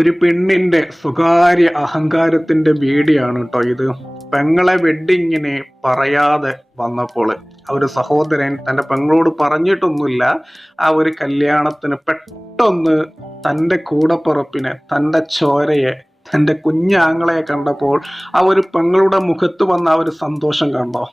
ഒരു പെണ്ണിന്റെ സ്വകാര്യ അഹങ്കാരത്തിന്റെ വീടിയാണ് കേട്ടോ ഇത്. പെങ്ങളെ വെഡിങ്ങിനെ പറയാതെ വന്നപ്പോൾ ആ ഒരു സഹോദരൻ തന്റെ പെങ്ങളോട് പറഞ്ഞിട്ടൊന്നുമില്ല. ആ ഒരു കല്യാണത്തിന് പെട്ടെന്ന് തന്റെ കൂടപ്പുറപ്പിനെ തന്റെ ചോരയെ തന്റെ കുഞ്ഞാങ്ങളെ കണ്ടപ്പോൾ ആ ഒരു പെങ്ങളുടെ മുഖത്ത് വന്ന ആ ഒരു സന്തോഷം കണ്ടോ?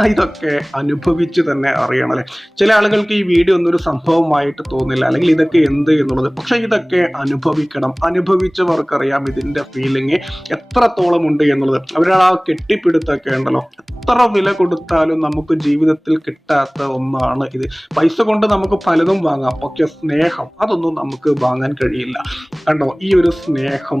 ഇതൊക്കെ അനുഭവിച്ച് തന്നെ അറിയണം അല്ലെ? ചില ആളുകൾക്ക് ഈ വീഡിയോ ഒന്നൊരു സംഭവമായിട്ട് തോന്നില്ല. അല്ലെങ്കിൽ ഇതൊക്കെ എന്ത് എന്നുള്ളത്. പക്ഷെ ഇതൊക്കെ അനുഭവിക്കണം. അനുഭവിച്ചവർക്കറിയാം ഇതിന്റെ ഫീലിംഗ് എത്രത്തോളം ഉണ്ട് എന്നുള്ളത്. അവരുടെ ആ കെട്ടിപ്പിടുത്തൊക്കെ ഉണ്ടല്ലോ. എത്ര വില കൊടുത്താലും നമുക്ക് ജീവിതത്തിൽ കിട്ടാത്ത ഒന്നാണ് ഇത്. പൈസ കൊണ്ട് നമുക്ക് പലതും വാങ്ങാം. പക്ഷെ സ്നേഹം അതൊന്നും നമുക്ക് വാങ്ങാൻ കഴിയില്ല. കണ്ടോ? ഈ ഒരു സ്നേഹം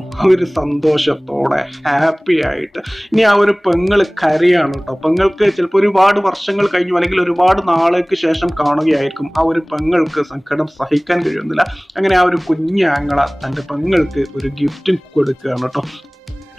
ആ ഒരു സന്തോഷത്തോടെ ഹാപ്പി ആയിട്ട്. ഇനി ആ ഒരു പെങ്ങൾ കരയാണ് കേട്ടോ. പെങ്ങൾക്ക് ചിലപ്പോൾ ഒരുപാട് വർഷങ്ങൾ കഴിഞ്ഞു അല്ലെങ്കിൽ ഒരുപാട് നാളേക്ക് ശേഷം കാണുകയായിരിക്കും ആ ഒരു പെങ്ങൾക്ക് സങ്കടം സഹിക്കാൻ കഴിയുന്നില്ല. അങ്ങനെ ആ ഒരു കുഞ്ഞാങ്ങള തന്റെ പെങ്ങൾക്ക് ഒരു ഗിഫ്റ്റ് കൊടുക്കുകയാണ് കേട്ടോ.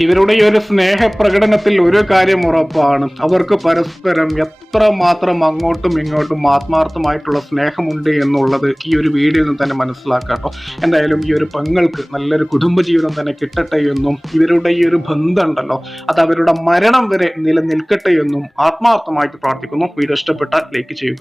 ഇവരുടെ ഈ ഒരു സ്നേഹ പ്രകടനത്തിൽ ഒരു കാര്യം ഉറപ്പാണ്. അവർക്ക് പരസ്പരം എത്ര മാത്രം അങ്ങോട്ടും ഇങ്ങോട്ടും ആത്മാർത്ഥമായിട്ടുള്ള സ്നേഹമുണ്ട് എന്നുള്ളത് ഈ ഒരു വീഡിയോയിൽ നിന്ന് തന്നെ മനസ്സിലാക്കാട്ടോ എന്തായാലും ഈ ഒരു പെങ്ങൾക്ക് നല്ലൊരു കുടുംബജീവിതം തന്നെ കിട്ടട്ടെ എന്നും ഇവരുടെ ഈ ഒരു ബന്ധം ഉണ്ടല്ലോ അത് അവരുടെ മരണം വരെ നിലനിൽക്കട്ടെ എന്നും ആത്മാർത്ഥമായിട്ട് പ്രാർത്ഥിക്കുന്നു. വീഡിയോ ഇഷ്ടപ്പെട്ടാൽ ലൈക്ക് ചെയ്യുക.